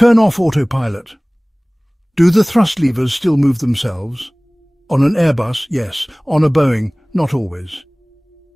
Turn off autopilot. Do the thrust levers still move themselves? On an Airbus, yes. On a Boeing, not always.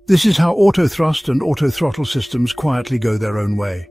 This is how auto-thrust and auto-throttle systems quietly go their own way.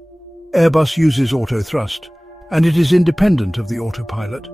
Airbus uses auto-thrust, and it is independent of the autopilot.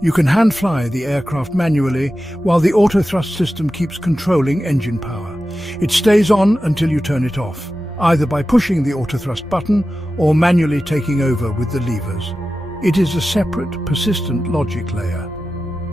You can hand-fly the aircraft manually while the auto-thrust system keeps controlling engine power. It stays on until you turn it off, either by pushing the auto-thrust button or manually taking over with the levers. It is a separate, persistent logic layer.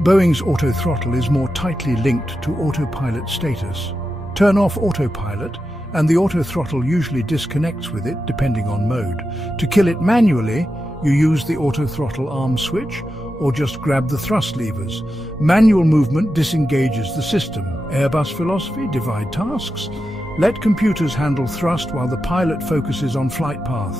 Boeing's auto-throttle is more tightly linked to autopilot status. Turn off autopilot and the auto-throttle usually disconnects with it depending on mode. To kill it manually, you use the auto-throttle arm switch or just grab the thrust levers. Manual movement disengages the system. Airbus philosophy, divide tasks. Let computers handle thrust while the pilot focuses on flight path.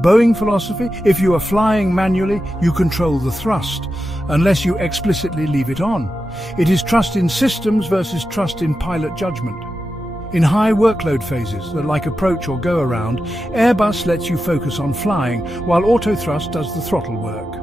Boeing philosophy, if you are flying manually, you control the thrust, unless you explicitly leave it on. It is trust in systems versus trust in pilot judgment. In high workload phases, like approach or go-around, Airbus lets you focus on flying, while autothrust does the throttle work.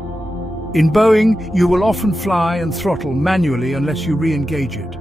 In Boeing, you will often fly and throttle manually unless you re-engage it.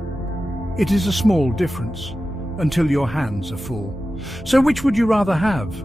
It is a small difference, until your hands are full. So which would you rather have?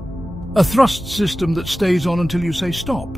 A thrust system that stays on until you say stop?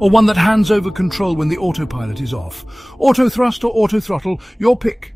Or one that hands over control when the autopilot is off? Auto thrust or auto throttle, your pick.